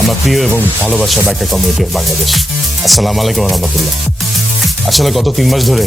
আমার প্রিয় এবং ভালোবাসা বাইকার কমিউনিটি অফ বাংলাদেশ আসসালাম আলাইকুম রহমতুল্লাহ। আসলে গত তিন মাস ধরে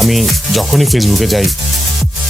আমি যখনই ফেসবুকে যাই,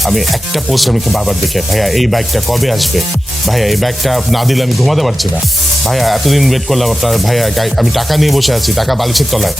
আমি একটা পোস্ট আমি বারবার দেখে, ভাইয়া, এই বাইকটা কবে আসবে? ভাইয়া, এই বাইকটা না দিলে আমি ঘুমাতে পারছি না। ভাইয়া, এতদিন ওয়েট করলাম আপনার, ভাইয়া আমি টাকা নিয়ে বসে আছি, টাকা বালিশের তলায়।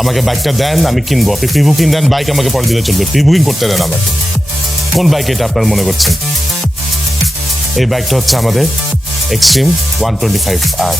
আমাকে বাইকটা দেন, আমি কিনবো। আপনি প্রি বুকিং দেন বাইক আমাকে পরে দিলে চলবে। প্রি বুকিং করতে দেন আমাকে। কোন বাইক এটা আপনার মনে করছেন? এই বাইকটা হচ্ছে আমাদের Xtreme one twenty five R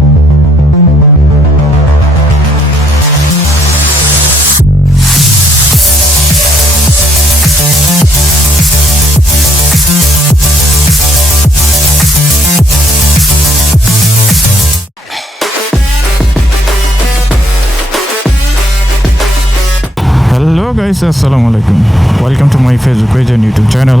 hello guys আসসালামু আলাইকুম welcome to my Facebook page and YouTube channel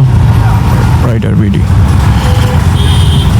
rider BD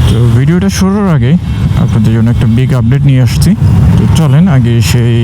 তো ভিডিওটা শুরুর আগে আপনাদের জন্য একটা বিগ আপডেট নিয়ে আসছি। তো চলেন আগে সেই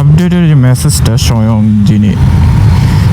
আপডেটের যে মেসেজটা স্বয়ং যিনি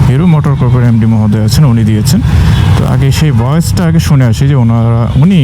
হিরো মোটর কর্পোর এমডি মহোদয় আছেন, উনি দিয়েছেন। তো আগে সেই ভয়েসটা আগে শুনে আসি যে ওনারা, উনি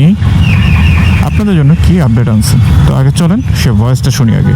আপনাদের জন্য কি আপডেট আনছেন। তো আগে চলেন সে ভয়েসটা শুনি আগে।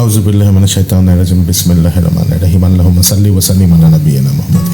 আউজুবিল্লাহ মানে শাইতান রাজিম। বিসমিল্লাহ রহমান রহিম। সাল্লি ওয়া সাল্লিম আলা নাবিয়িনা মুহাম্মদ।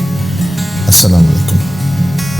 আসসালামু আলাইকুম।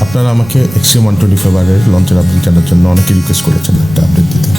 আপনারা আমাকে এক্সট্রিম ওয়ান টোয়েন্টি ফাইভ আরের লঞ্চের আপডেট জানার জন্য অনেকে রিকোয়েস্ট করেছেন একটা আপডেট দিতে।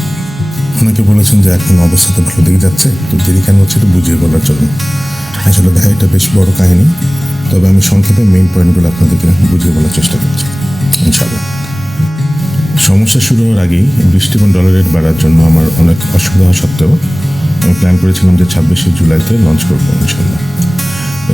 ওনাকে বলেছেন যে এখন অবস্থা তো ভালো দিকে যাচ্ছে তো দেরি কেন হচ্ছে একটু বুঝিয়ে বলার জন্য। আসলে ভাই এটা বেশ বড় কাহিনী। তবে আমি সংক্ষেপে মেইন পয়েন্টগুলো আপনাদেরকে বুঝিয়ে বলার চেষ্টা করছি, ইনশাআল্লাহ। সমস্যা শুরু হওয়ার আগেই বৃষ্টি এবং ডলার বাড়ার জন্য আমার অনেক অসুবিধা হওয়া সত্ত্বেও প্ল্যান করেছিলাম যে ছাব্বিশে জুলাইতে লঞ্চ করব, ইনশাল্লাহ।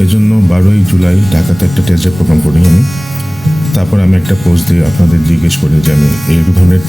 এই জন্য বারোই জুলাই ঢাকাতে একটা টেস্টের প্রোগ্রাম করি আমি। তারপর আমি একটা পোস্ট দিয়ে আপনাদের জিজ্ঞেস করি যে আমি এই ধরনের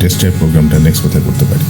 টেস্ট ড্রাইভ প্রোগ্রামটা নেক্সট কোথায় করতে পারি।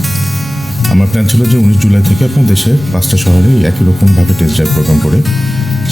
আমার প্ল্যান ছিল যে উনিশ জুলাই থেকে আপনার দেশের পাঁচটা শহরে একই রকমভাবে টেস্ট ড্রাইভ প্রোগ্রাম করে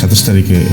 সাতাশ তারিখে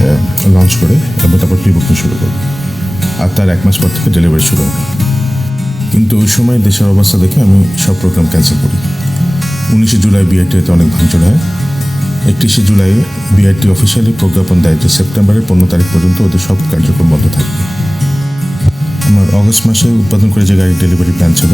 লঞ্চ করে এবং তারপর প্রি বুকিং শুরু করব। আর তার এক মাস পর থেকে ডেলিভারি শুরু হবে। কিন্তু ওই সময় দেশের অবস্থা দেখে আমি সব প্রোগ্রাম ক্যান্সেল করি। উনিশে জুলাই বিআইটিতে অনেক ভাঙচুর হয়। একত্রিশে জুলাই বিআইটি অফিসিয়ালি প্রজ্ঞাপন দেয় যে সেপ্টেম্বরের পনেরো তারিখ পর্যন্ত ওদের সব কার্যক্রম বন্ধ থাকবে। আমার অগস্ট মাসে উৎপাদন করে যে গাড়ি ডেলিভারি প্ল্যান ছিল,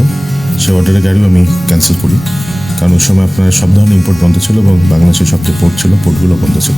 সে অর্ডারের গাড়িও আমি ক্যান্সেল করি। কারণ ওই সময় আপনার সব ধরনের ইম্পোর্ট বন্ধ ছিল এবং বাংলাদেশের সবচেয়ে পোর্ট ছিল পোর্টগুলো বন্ধ ছিল।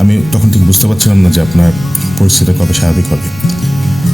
আমি তখন ঠিক বুঝতে পারছিলাম না যে আপনার পরিস্থিতি কবে স্বাভাবিক হবে।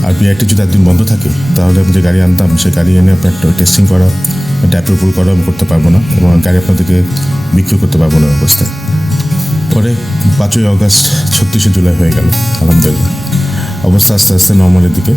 আর বিআরটি যদি একদিন বন্ধ থাকে, তাহলে আমি যে গাড়ি আনতাম, সে গাড়ি এনে আপনার টেস্টিং করা ট্যাপ অ্যাপ্রুভাল করা আমি করতে পারব না এবং গাড়ি আপনাদেরকে বিক্রি করতে পারব না অবস্থায়। পরে পাঁচই আগস্ট, ছত্রিশে জুলাই হয়ে গেল, আলহামদুলিল্লাহ। অবস্থা আস্তে আস্তে নর্মালের দিকে।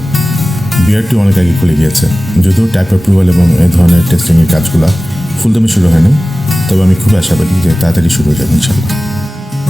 বিআরটি অনেক আগে খুলে গিয়েছে, যদিও ট্যাপ অ্যাপ্রুভাল এবং এই ধরনের টেস্টিংয়ের কাজগুলো ফুলদমে শুরু হয়নি, তবে আমি খুব আশাবাদী যে তাড়াতাড়ি শুরু হয়ে যাবে ইনশাল্লাহ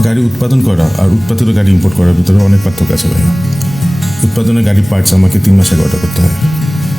গাড়ি উৎপাদন করা আর উৎপাদিত গাড়ি ইম্পোর্ট করার ভিতরে অনেক পার্থক্য আছে ভাই উৎপাদনের গাড়ির পার্টস আমাকে তিন মাস অর্ডার করতে হয়।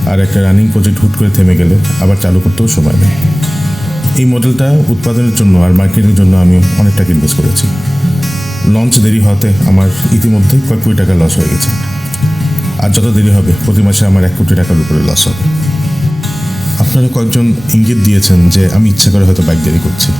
আর একটা রানিং প্রজেক্ট হুট করে থেমে গেলে আবার চালু করতেও সময় নেই। এই মডেলটা উৎপাদনের জন্য আর মার্কেটের জন্য আমি অনেক টাকা ইনভেস্ট করেছি। লঞ্চ দেরি হওয়াতে আমার ইতিমধ্যে কয়েক কোটি টাকা লস হয়ে গেছে। আর যত দেরি হবে, প্রতি মাসে আমার এক কোটি টাকার উপরে লস হবে। আপনারা কয়েকজন ইঙ্গিত দিয়েছেন যে আমি ইচ্ছে করে হয়তো বাইক দেরি করছি।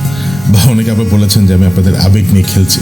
বা অনেকে আবার বলেছেন যে আমি আপনাদের আবেগ নিয়ে খেলছি।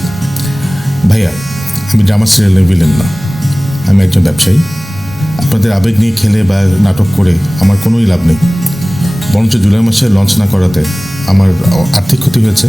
ভাইয়া, আমি ড্রামা সিরিয়ালের ভিলেন না। আমি একজন ব্যবসায়ী। আপনাদের আবেগ নিয়ে খেলে বা নাটক করে আমার কোনোই লাভ নেই। বরঞ্চ জুলাই মাসে লঞ্চ না করাতে আমার আর্থিক ক্ষতি হয়েছে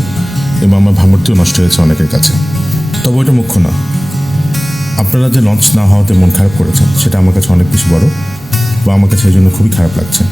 এবং আমার ভাবমূর্তিও নষ্ট হয়েছে অনেকের কাছে। তবে এটা মুখ্য না। আপনারা যে লঞ্চ না হওয়াতে মন খারাপ করেছেন, সেটা আমার কাছে অনেক বেশি বড় বা আমার কাছে এই জন্য খুবই খারাপ লাগছে।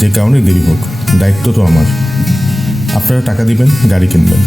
যে কারণে দেরি হোক, দায়িত্ব তো আমার। আপনারা টাকা দিবেন, গাড়ি কিনবেন।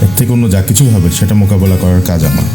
এর থেকে অন্য যা কিছুই হবে, সেটা মোকাবেলা করার কাজ আমার।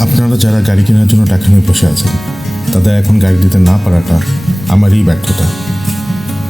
আপনারা যারা গাড়ি কেনার জন্য টাকা নিয়ে বসে আছেন তাদের এখন গাড়ি দিতে না পারাটা আমারই ব্যর্থতা।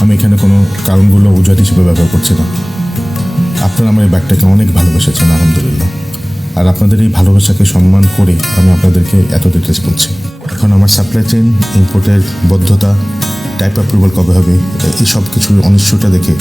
আমি এখানে কোনো কারণগুলো উজাট হিসেবে ব্যবহার করছি না। আপনারা আমার এই ব্যাগটাকে অনেক ভালোবেসেছেন, আলহামদুলিল্লাহ। আর আপনাদের এই ভালোবাসাকে সম্মান করে আমি আপনাদেরকে এত ডিটেলস বলছি। এখন আমার সাপ্লাই চেইন ইম্পোর্টের বদ্ধতা টাইপ অ্যাপ্রুভাল কবে হবে, এই সব কিছুর অনিশ্চয়তা দেখে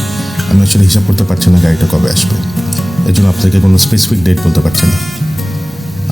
আমি আসলে হিসাব করতে পারছি না গাড়িটা কবে আসবে। এই জন্য আপনাদেরকে কোনো স্পেসিফিক ডেট বলতে পারছি না।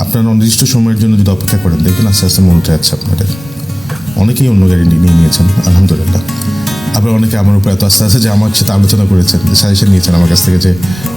আপনারা অনির্দিষ্ট সময়ের জন্য যদি অপেক্ষা করেন, দেখবেন আস্তে আস্তে মনে যাচ্ছে আপনাদের। অনেকেই অন্য গাড়ি নিয়ে নিয়েছেন, আলহামদুলিল্লাহ। আবার অনেকে আমার উপর এত আস্তে আস্তে যে আমার সাথে আলোচনা করেছেন সাজেশন নিয়েছেন আমার কাছ থেকে যে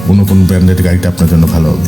অন্য কোন ব্র্যান্ডেড গাড়িটা আপনার জন্য ভালো হবে।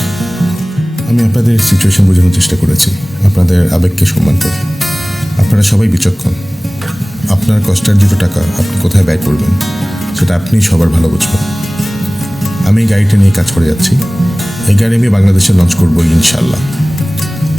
আমি আপনাদের সিচুয়েশন বোঝানোর চেষ্টা করেছি, আপনাদের আবেগকে সম্মান করি। আপনারা সবাই বিচক্ষণ। আপনার কষ্টের দুটো টাকা আপনি কোথায় ব্যয় করবেন, সেটা আপনি সবার ভালো বুঝবেন। আমি এই গাড়িটা নিয়ে কাজ করে যাচ্ছি। এই গাড়ি আমি বাংলাদেশে লঞ্চ করব ইনশাল্লাহ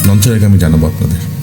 লঞ্চের আগে আমি জানাব আপনাদের।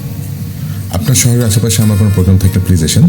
আপনার শহরের আশেপাশে আমার কোনো প্রোগ্রাম থাকলে প্লিজ এসেন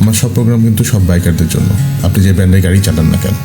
আমার সব প্রোগ্রাম কিন্তু সব বাইকারদের জন্য। আপনি যে ব্র্যান্ডের গাড়ি চালান না কেন?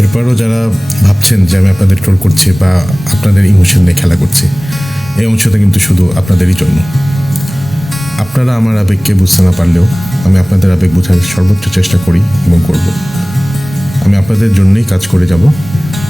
এরপরও যারা ভাবছেন যে আমি আপনাদের ট্রোল করছি বা আপনাদের ইমোশন নিয়ে খেলা করছি, এই অংশটা কিন্তু শুধু আপনাদেরই জন্য। আপনারা আমার আবেগকে বুঝতে না পারলেও আমি আপনাদের আবেগ বোঝার সর্বোচ্চ চেষ্টা করি এবং করব। আমি আপনাদের জন্যই কাজ করে যাব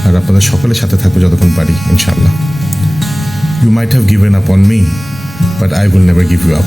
আর আপনাদের সকলের সাথে থাকব যতক্ষণ পারি, ইনশাআল্লাহ। You might have given up on me but I will never give you up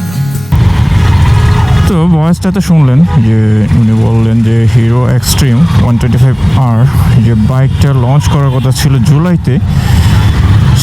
তো ভয়েসটাতে শুনলেন যে উনি বললেন যে Hero Xtreme one twenty five R যে বাইকটা লঞ্চ করার কথা ছিল জুলাইতে,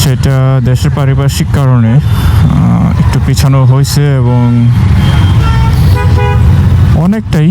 সেটা দেশের পারিপার্শ্বিক কারণে একটু পিছানো হয়েছে এবং অনেকটাই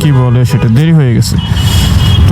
কি বলে সেটা দেরি হয়ে গেছে। তো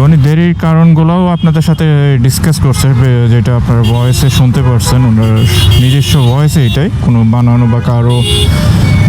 উনি দেরির কারণগুলোও আপনাদের সাথে ডিসকাস করছে যেটা আপনার ভয়েসে শুনতে পারছেন, ওনার নিজস্ব ভয়েসে এটাই, কোনো বানানো বা কারও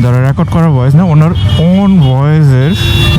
দ্বারা রেকর্ড করা ভয়েস না, ওনার ওন ভয়েসের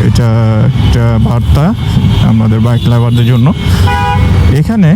এটা একটা বার্তা আমাদের বাইক লাভারদের জন্য। এখানে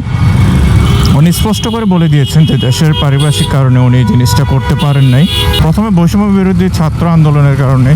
উনি স্পষ্ট করে বলে দিয়েছেন যে দেশের পারিপার্শ্বিক কারণে উনি এই জিনিসটা করতে পারেন নাই। প্রথমে বৈষম্য বিরোধী ছাত্র আন্দোলনের কারণে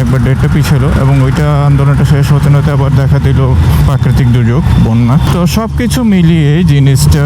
একবার ডেটটা পিছলো এবং ওইটা আন্দোলনটা শেষ হতে না আবার দেখা দিল প্রাকৃতিক দুর্যোগ, বন্যা। তো সব কিছু মিলিয়ে জিনিসটা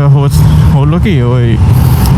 হলো কি ওই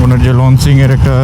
ওনার যে লঞ্চিংয়ের একটা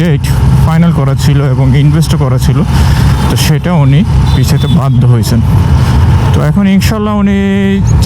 ডেট ফাইনাল করা ছিল এবং ইনভেস্টও করা ছিল, তো সেটা উনি পিছাতে বাধ্য হয়েছেন। তো এখন ইনশাল্লাহ উনি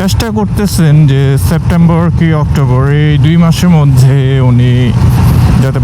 চেষ্টা করতেছেন যে সেপ্টেম্বর কি অক্টোবর এই দুই মাসের মধ্যে উনি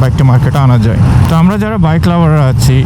বাইকটা মার্কেটে আনা যায়। তো আমরা যারা বাইক লাভাররা আছি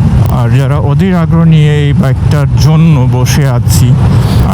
আর যারা অধীর আগ্রহ নিয়ে এই বাইকটার জন্য বসে আছি,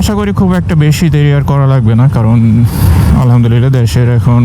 আশা করি খুব একটা বেশি দেরি আর করা লাগবে না, কারণ আলহামদুলিল্লাহ দেশের এখন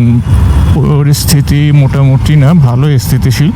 পরিস্থিতি মোটামুটি না, ভালো স্থিতিশীল।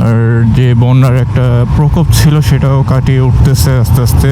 আর যে বন্যার একটা প্রকোপ ছিল সেটাও কাটিয়ে উঠতেছে আস্তে আস্তে।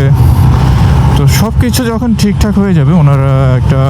তো সব কিছু যখন ঠিকঠাক হয়ে যাবে, ওনারা একটা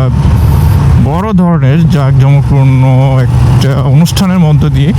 বড় ধরনের জাঁকজমকপূর্ণ একটা অনুষ্ঠানের মধ্য দিয়ে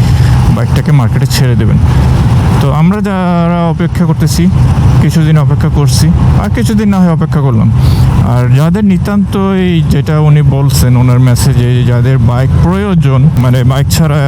বাইকটাকে মার্কেটে ছেড়ে দেবেন। তো আমরা যারা অপেক্ষা করতেছি, কিছুদিন অপেক্ষা করছি আর কিছুদিন না হয় অপেক্ষা করলাম। আর যাদের নিতান্ত এই যেটা উনি বলছেন, ওনার মেসেজে যাদের বাইক প্রয়োজন মানে বাইক ছাড়া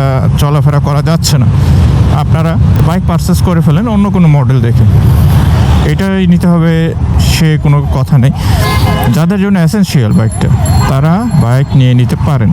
চলাফেরা করা যাচ্ছে না, আপনারা বাইক পারচেস করে ফেলেন অন্য কোনো মডেল দেখে। এটাই নিতে হবে, সে কোনো কথা নেই। যাদের জন্য এসেন্সিয়াল বাইকটা তারা বাইক নিয়ে নিতে পারেন।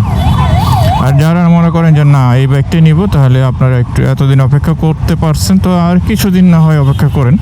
আর যারা মনে করেন যে, না, এই বাইকটাই নিব, তাহলে আপনারা একটু এতদিন অপেক্ষা করতে পারছেন। তো আর কিছুদিন না হয় অপেক্ষা করেন।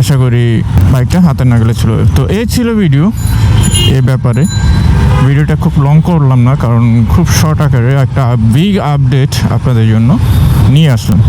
আশা করি বাইকটা হাতের নাগালে ছিল। তো এই ছিল ভিডিও এ ব্যাপারে। ভিডিওটা খুব লং করলাম না, কারণ খুব শর্ট আকারে একটা বিগ আপডেট আপনাদের জন্য নিয়ে আসলাম।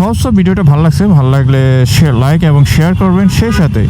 হবস ভিডিওটা ভালো লাগছে, ভালো লাগলে শেয়ার লাইক এবং শেয়ার করবেন। সেই সাথে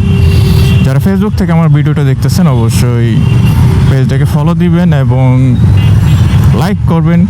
যারা ফেসবুক থেকে আমার ভিডিওটা দেখতেছেন, অবশ্যই পেজটাকে ফলো দিবেন এবং লাইক করবেন।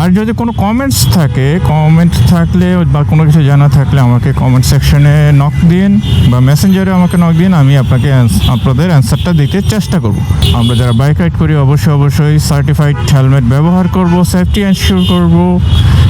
আর যদি কোনো কমেন্টস থাকে কমেন্ট থাকলে বা কোনো কিছু জানা থাকলে আমাকে কমেন্ট সেকশনে নক দিন বা মেসেঞ্জারে আমাকে নক দিন, আমি আপনাকে আপনাদের অ্যান্সারটা দিতে চেষ্টা করব। আমরা যারা বাইক রাইড করি, অবশ্যই অবশ্যই সার্টিফাইড হেলমেট ব্যবহার করব সেফটি এনশিওর করব।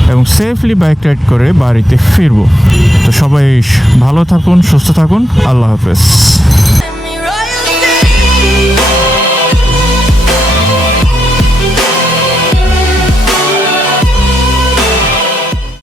এবং সেফলি বাইক রাইড করে বাড়িতে ফিরবো। তো সবাই ভালো থাকুন, সুস্থ থাকুন। আল্লাহ হাফেজ।